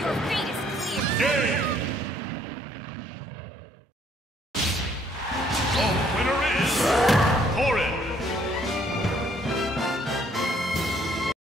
Your fate is clear. Game.